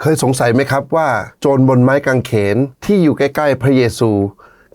เคยสงสัยไหมครับว่าโจรบนไม้กางเขนที่อยู่ใกล้ๆพระเยซู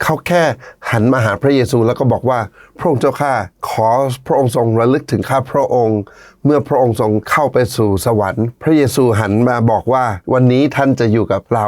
เขาแค่หันมาหาพระเยซูแล้วก็บอกว่าพระองค์เจ้าข้าขอพระองค์ทรงระลึกถึงข้าพระองค์ เมื่อพระองค์ทรงเข้าไปสู่สวรรค์ พระเยซูหันมาบอกว่า วันนี้ท่านจะอยู่กับเรา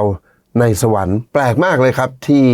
ในสวรรค์แปลกมากเลยครับที่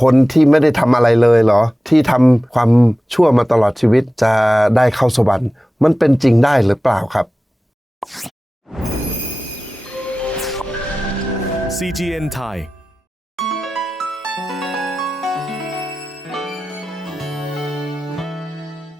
คนที่ไม่ได้ทำอะไรเลยเหรอ ที่ทำความชั่วมาตลอดชีวิตจะได้เข้าสวรรค์ มันเป็นจริงได้หรือเปล่าครับ CGN Thai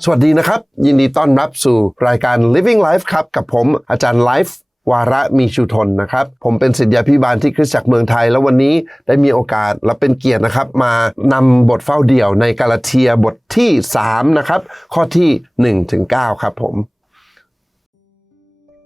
สวัสดีนะครับ ยินดีต้อนรับสู่รายการ Living Life ครับ กับผมอาจารย์ไลฟ์วาระมีชูทนนะครับ ผมเป็นศิษยาพิบาลที่คริสตจักรเมืองไทย แล้ววันนี้ได้มีโอกาสและเป็นเกียรตินะครับ มานำบทเฝ้าเดี่ยวในกาลาเทียบทที่ 3 นะครับ ข้อที่ 1 ถึง 9 ครับผม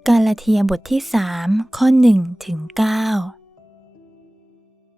กาลาเทียบทที่ 3 ข้อ 1 ถึง 9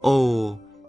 โอ้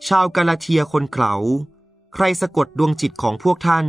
ชาวกาลาเทียคนเขลาใครสะกดดวงจิตของพวกท่าน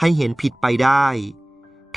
ให้เห็นผิดไปได้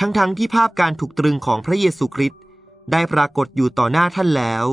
ทั้งๆทที่ภาพการถูกตรึงของพระเยซูคริสต์ได้ปรากฏอยู่ต่อหน้าท่านแล้ว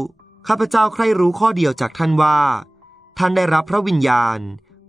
ข้าพเจ้าใคร่รู้ข้อเดียวจากท่านว่า ท่านได้รับพระวิญญาณ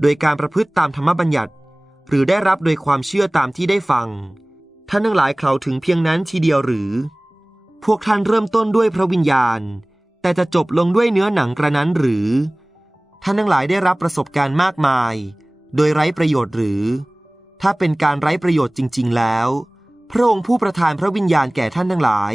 โดยการประพฤติตามธรรมบัญญัติ หรือได้รับโดยความเชื่อตามที่ได้ฟัง ท่านทั้งหลายเขาถึงเพียงนั้นทีเดียวหรือ พวกท่านเริ่มต้นด้วยพระวิญญาณ แต่จะจบลงด้วยเนื้อหนังกระนั้นหรือ ท่านทั้งหลายได้รับประสบการณ์มากมาย โดยไร้ประโยชน์หรือ ถ้าเป็นการไร้ประโยชน์จริง ๆ แล้ว พระองค์ผู้ประทานพระวิญญาณแก่ท่านทั้งหลาย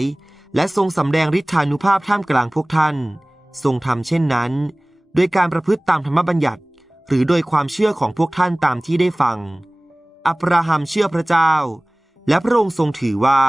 และทรงสำแดงฤทธานุภาพท่ามกลางพวกท่าน ทรงทำเช่นนั้น โดยการประพฤติตามธรรมบัญญัติ หรือโดยความเชื่อของพวกท่านตามที่ได้ฟัง อับราฮัมเชื่อพระเจ้า และพระองค์ทรงถือว่า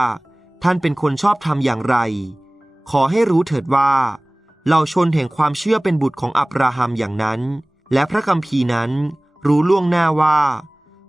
ท่านเป็นคนชอบธรรมอย่างไร ขอให้รู้เถิดว่า เหล่าชนแห่งความเชื่อเป็นบุตรของอับราฮัมอย่างนั้น และพระคัมภีร์นั้นรู้ล่วงหน้าว่า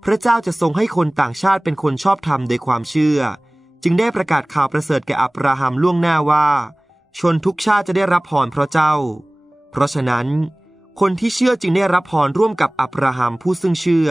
พระเจ้าจะทรงให้คนต่างชาติเป็นคนชอบธรรมโดยความเชื่อ จึงได้ประกาศข่าวประเสริฐแก่อับราฮัมล่วงหน้าว่า ชนทุกชาติจะได้รับพรเพราะเจ้า เพราะฉะนั้น คนที่เชื่อจึงได้รับพรร่วมกับอับราฮัมผู้ซึ่งเชื่อ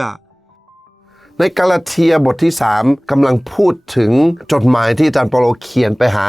ในกาลาเทียบทที่ 3กำลังพูดถึงจดหมายที่อาจารย์เปาโลเขียนไปหา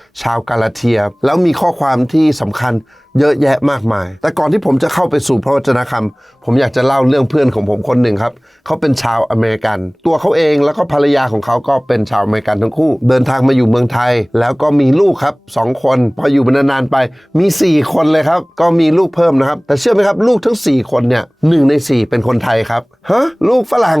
ชาวกาลาเทีย แล้วมีข้อความที่สำคัญเยอะแยะมากมาย แต่ก่อนที่ผมจะเข้าไปสู่พระวจนะคำผมอยากจะเล่าเรื่องเพื่อนของผมคนหนึ่งครับ เขาเป็นชาวอเมริกัน ตัวเขาเองแล้วก็ภรรยาของเขาก็เป็นชาวอเมริกันทั้งคู่ เดินทางมาอยู่เมืองไทย แล้วก็มีลูกครับสองคน พออยู่มานานๆไป มี 4 คนเลยครับ ก็มีลูกเพิ่มนะครับ แต่เชื่อไหมครับ ลูกทั้ง 4 คนเนี่ยหนึ่งใน 4 เป็นคนไทยครับ ฮะ ลูกฝรั่ง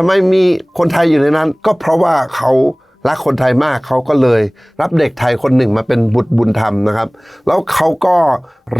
ทำไมมีคนไทยอยู่ในนั้น ก็เพราะว่าเขารักคนไทยมากเขาก็เลย รับเด็กไทยคนหนึ่งมาเป็นบุตรบุญธรรมนะครับ แล้วเขาก็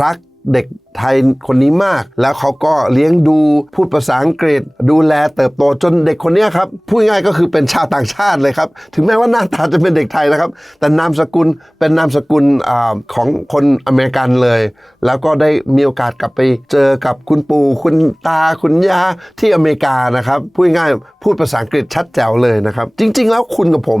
รัก เด็กไทยคนนี้มาก แล้วเขาก็เลี้ยงดูพูดภาษาอังกฤษ ดูแลเติบโตจนเด็กคนนี้ครับพูดง่ายก็คือเป็นชาวต่างชาติเลยครับ ถึงแม้ว่าหน้าตาจะเป็นเด็กไทยนะครับ แต่นามสกุลเป็นนามสกุลอของคนอเมริกันเลย แล้วก็ได้มีโอกาสกลับไปเจอกับคุณปู่คุณตาคุณย่าที่อเมริกานะครับพูดง่ายพูดภาษาอังกฤษชัดแจ๋วเลยนะครับ จริง ๆ แล้วคุณกับผม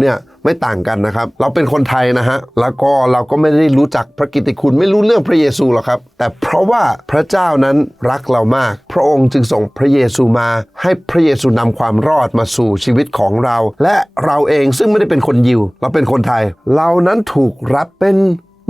เนี่ย ไม่ต่างกันนะครับ เราเป็นคนไทยนะฮะแล้วก็เราก็ไม่ได้รู้จักพระกิตติคุณไม่รู้เรื่องพระเยซูหรอกครับ แต่เพราะว่าพระเจ้านั้นรักเรามาก พระองค์จึงส่งพระเยซูมา ให้พระเยซูนำความรอดมาสู่ชีวิตของเรา และเราเองซึ่งไม่ได้เป็นคนยิว เราเป็นคนไทย เรานั้นถูกรับเป็น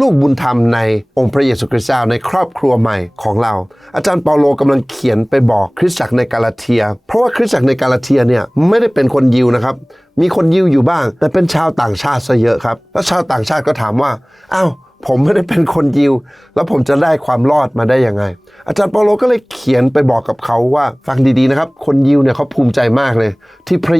ลูกบุญธรรมในองค์พระเยซูคริสต์เจ้าในครอบครัวใหม่ของเรา อาจารย์เปาโลกำลังเขียนไปบอกคริสตจักรในกาลาเทีย เพราะว่าคริสตจักรในกาลาเทียเนี่ยไม่ได้เป็นคนยิวนะครับ มีคนยิวอยู่บ้าง แต่เป็นชาวต่างชาติซะเยอะครับ แล้วชาวต่างชาติก็ถามว่าอ้าว ผมไม่ได้เป็นคนยิว แล้วผมจะได้ความรอดมาได้ยังไง อาจารย์เปาโลก็เลยเขียนไปบอกกับเขาว่าฟังดีๆนะครับ คนยิวเนี่ยเขาภูมิใจมากเลย ที่พระ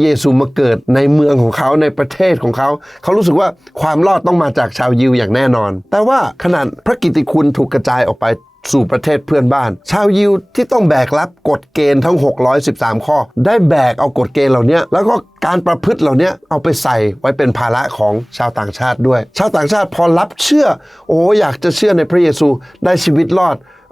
เยซูมาเกิดในเมืองของเขาในประเทศของเขา เขารู้สึกว่าความรอดต้องมาจากชาวยิวอย่างแน่นอน แต่ว่าขนาดพระกิตติคุณถูกกระจายออกไป สู่ประเทศเพื่อนบ้าน ชาวยิวที่ต้องแบกรับกฎเกณฑ์ทั้ง 613 ข้อ ได้แบกเอากฎเกณฑ์เหล่านี้แล้วก็การประพฤติเหล่านี้เอาไปใส่ไว้เป็นภาระของชาวต่างชาติด้วย ชาวต่างชาติพอรับเชื่อ โอ้อยากจะเชื่อในพระเยซูได้ชีวิตรอด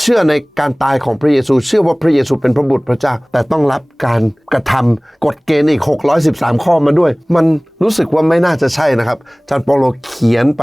เชื่อในการตายของพระเยซู เชื่อว่าพระเยซูเป็นพระบุตรพระเจ้า แต่ต้องรับการกระทำกฎเกณฑ์อีก 613 ข้อมาด้วย มันรู้สึกว่าไม่น่าจะใช่นะครับจารย์เปโลเขียนไป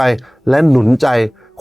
และหนุนใจ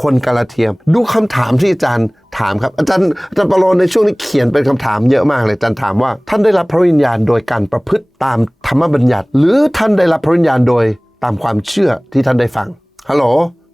คนกาลาเทียม ดูคำถามที่อาจารย์ถามครับ อาจารย์อาจารย์ปาโลในช่วงนี้เขียนเป็นคำถามเยอะมากเลยอาจารย์ถามว่า ท่านได้รับพระวิญญาณโดยการประพฤติตามธรรมบัญญัติ หรือท่านได้รับพระวิญญาณโดยตามความเชื่อที่ท่านได้ฟังฮัลโหล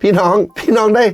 พี่น้องพี่น้องได้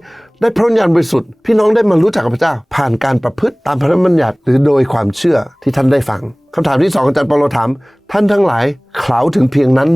ได้พระวิญญาณบริสุทธิ์พี่น้องได้มารู้จักกับพระเจ้า ผ่านการประพฤติตามพระธรรมบัญญัติ หรือโดยความเชื่อที่ท่านได้ฟังคำถามที่สองอาจารย์ปาโลถามท่านทั้งหลายเขลาถึงเพียงนั้น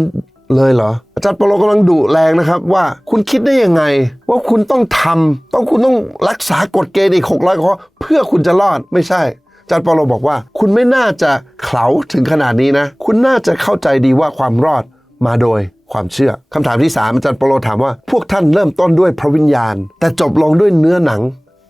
เลยเหรอ อาจารย์ปาโลกำลังดุแรงนะครับ ว่าคุณคิดได้ยังไง ว่าคุณต้องทำต้องคุณต้องรักษากฎเกณฑ์อีกหกร้อยข้อเพื่อคุณจะรอดไม่ใช่อาจารย์ปาโลบอกว่า คุณไม่น่าจะเขลาถึงขนาดนี้นะ คุณน่าจะเข้าใจดีว่าความรอดมาโดยความเชื่อคำถามที่ 3 อาจารย์ปาโลถามว่า พวกท่านเริ่มต้นด้วยพระวิญญาณ แต่จบลงด้วยเนื้อหนัง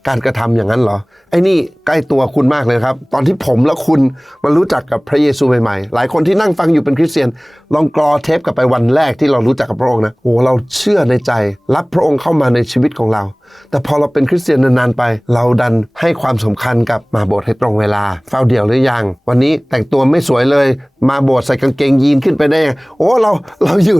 การกระทำอย่างนั้นเหรอ ไอ้นี่ใกล้ตัวคุณมากเลยครับ ตอนที่ผมและคุณมารู้จักกับพระเยซูใหม่ๆ หลายคนที่นั่งฟังอยู่เป็นคริสเตียน ลองกรอเทปกลับไปวันแรกที่เรารู้จักกับพระองค์นะโอ้เราเชื่อในใจ รับพระองค์เข้ามาในชีวิตของเรา แต่พอเราเป็นคริสเตียนนานๆไป เราดันให้ความสำคัญกับมาโบสถ์ให้ตรงเวลา เฝ้าเดี่ยวหรือยัง วันนี้แต่งตัวไม่สวยเลย มาโบสถ์ใส่กางเกงยีนขึ้นไปได้ยังโอ้เราเราอยู่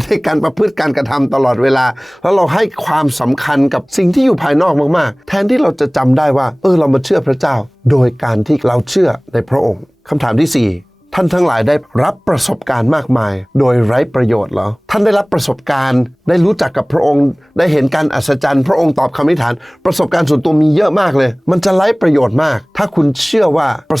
ในการประพฤติการกระทำตลอดเวลา แล้วเราให้ความสำคัญกับสิ่งที่อยู่ภายนอกมากๆ แทนที่เราจะจำได้ว่า เออเรามาเชื่อพระเจ้า โดยการที่เราเชื่อในพระองค์คำถามที่สี่ ท่านทั้งหลายได้รับประสบการณ์มากมาย โดยไร้ประโยชน์เหรอ ท่านได้รับประสบการณ์ ได้รู้จักกับพระองค์ ได้เห็นการอัศจรรย์ พระองค์ตอบคำอธิฐาน ประสบการณ์ส่วนตัวมีเยอะมากเลย มันจะไร้ประโยชน์มาก ถ้าคุณเชื่อว่าประ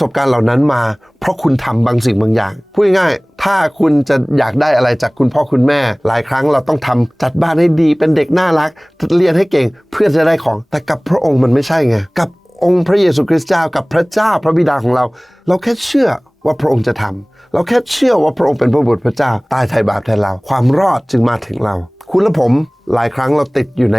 สบการณ์เหล่านั้นมา เพราะคุณทำบางสิ่งบางอย่าง พูดง่ายๆถ้าคุณจะอยากได้อะไรจากคุณพ่อคุณแม่ หลายครั้งเราต้องทำจัดบ้านให้ดีเป็นเด็กน่ารัก เรียนให้เก่งเพื่อจะได้ของแต่กับพระองค์มันไม่ใช่ไงกับ องค์พระเยซูคริสต์เจ้ากับพระเจ้าพระบิดาของเรา เราแค่เชื่อว่าพระองค์จะทำเราแค่เชื่อว่าพระองค์เป็นพระบุตรพระเจ้าตายไถ่บาปแทนเรา ความรอดจึงมาถึงเรา คุณและผมหลายครั้งเราติดอยู่ใน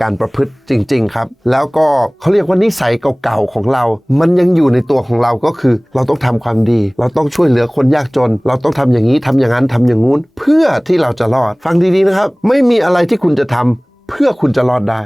การประพฤติจริง ๆ ครับ แล้วก็เขาเรียกว่านิสัยเก่าๆของเรา มันยังอยู่ในตัวของเราก็คือ เราต้องทำความดี เราต้องช่วยเหลือคนยากจน เราต้องทำอย่างนี้ทำอย่างนั้นทำอย่างงู้น เพื่อที่เราจะรอด ฟังดีๆนะครับ ไม่มีอะไรที่คุณจะทำเพื่อคุณจะรอดได้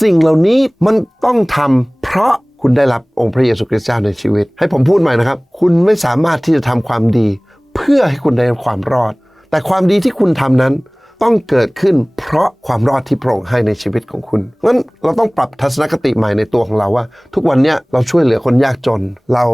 สิ่งเหล่านี้มันต้องทำเพราะ คุณได้รับองค์พระเยซูคริสต์เจ้าในชีวิต ให้ผมพูดใหม่นะครับ คุณไม่สามารถที่จะทำความดี เพื่อให้คุณได้ความรอด แต่ความดีที่คุณทำนั้นต้องเกิดขึ้นเพราะความรอดที่พระองค์ให้ในชีวิตของคุณงั้นเราต้องปรับทัศนคติใหม่ในตัวของเราว่า ทุกวันเนี้ยเราช่วยเหลือคนยากจน เรา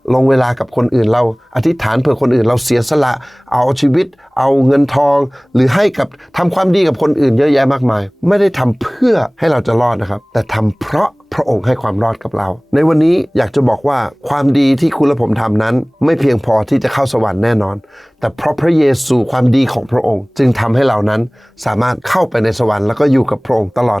ลงเวลากับคนอื่น เราอธิษฐานเพื่อคนอื่น เราเสียสละ เอาชีวิต เอาเงินทอง หรือให้กับทำความดีกับคนอื่นเยอะแยะมากมาย ไม่ได้ทำเพื่อให้เราจะรอดนะครับ แต่ทำเพราะพระองค์ให้ความรอดกับเรา ในวันนี้อยากจะบอกว่าความดีที่คุณและผมทำนั้น ไม่เพียงพอที่จะเข้าสวรรค์แน่นอน แต่เพราะพระเยซูความดีของพระองค์ จึงทำให้เรานั้นสามารถเข้าไปในสวรรค์แล้วก็อยู่กับพระองค์ตลอด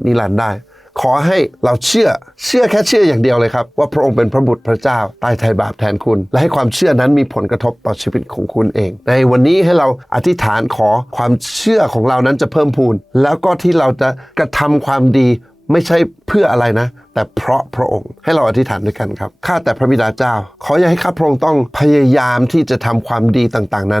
นิรันดร์ได้ ขอให้เราเชื่อเชื่อแค่เชื่ออย่างเดียวเลยครับ ว่าพระองค์เป็นพระบุตรพระเจ้าตายไถ่บาปแทนคุณ และให้ความเชื่อนั้นมีผลกระทบต่อชีวิตของคุณเอง ในวันนี้ให้เราอธิษฐานขอความเชื่อของเรานั้นจะเพิ่มพูน แล้วก็ที่เราจะกระทำความดี ไม่ใช่เพื่ออะไรนะ แต่เพราะพระองค์ให้เราอธิษฐานด้วยกันครับข้าแต่พระบิดาเจ้า ขออย่าให้ข้าพระองค์ต้องพยายามที่จะทำความดีต่างๆ นา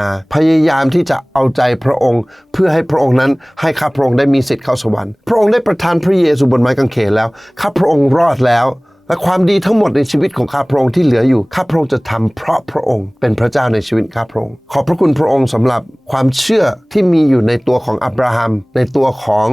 นา พยายามที่จะเอาใจพระองค์ เพื่อให้พระองค์นั้น ให้ข้าพระองค์ได้มีสิทธิ์เข้าสวรรค์พระองค์ได้ประทานพระเยซูบนไม้กางเขนแล้วข้าพระองค์รอดแล้วและความดีทั้งหมดในชีวิตของข้าพระองค์ที่เหลืออยู่ข้าพระองค์จะทำเพราะพระองค์เป็นพระเจ้าในชีวิตข้าพระองค์ขอบพระคุณพระองค์สำหรับความเชื่อที่มีอยู่ในตัวของอับราฮัม ในตัวของ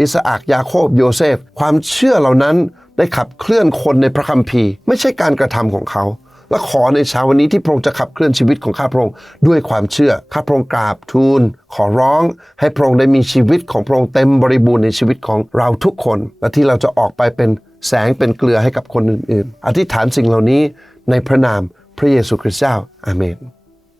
อิสอักยาโคบโยเซฟ ความเชื่อเหล่านั้นได้ขับเคลื่อนคนในพระคัมภีร์ ไม่ใช่การกระทำของเขา และขอในเช้าวันนี้ที่พระองค์จะขับเคลื่อนชีวิตของข้าพระองค์ด้วยความเชื่อข้าพระองค์กราบทูล ขอร้อง ให้พระองค์ได้มีชีวิตของพระองค์เต็มบริบูรณ์ในชีวิตของเราทุกคน และที่เราจะออกไปเป็นแสงเป็นเกลือให้กับคนอื่นๆ อธิษฐานสิ่งเหล่านี้ในพระนามพระเยซูคริสต์เจ้าอาเมน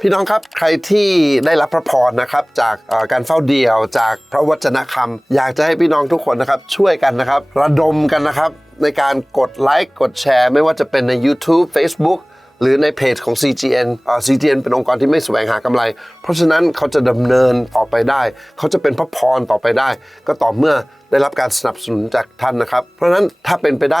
พี่น้องครับใครที่ได้รับพระพรนะครับจากการเฝ้าเดี่ยวจากพระวจนะคำอยากจะให้พี่น้องทุกคนนะครับช่วยกันนะครับ ระดมกันนะครับในการกดไลค์กดแชร์ ไม่ว่าจะเป็นใน YouTube Facebook หรือในเพจของ CGN เอ่อ CGN เป็นองค์กรที่ไม่แสวงหากำไร เพราะฉะนั้นเขาจะดำเนินต่อไปได้ เขาจะเป็นพระพรต่อไปได้ ก็ต่อเมื่อได้รับการสนับสนุนจากท่านนะครับ เพราะฉะนั้นถ้าเป็นไปได้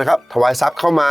นะครับ ถวายทรัพย์เข้ามา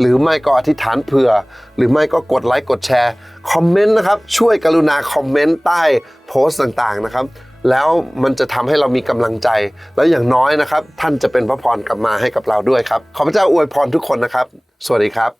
หรือไม่ก็อธิษฐานเผื่อ หรือไม่ก็กดไลค์กดแชร์คอมเมนต์นะครับช่วยกรุณาคอมเมนต์ใต้โพสต์ต่างๆนะครับแล้วมันจะทำให้เรามีกำลังใจ แล้วอย่างน้อยนะครับ ท่านจะเป็นพระพรกลับมาให้กับเราด้วยครับ ขอพระเจ้าอวยพรทุกคนนะครับ สวัสดีครับ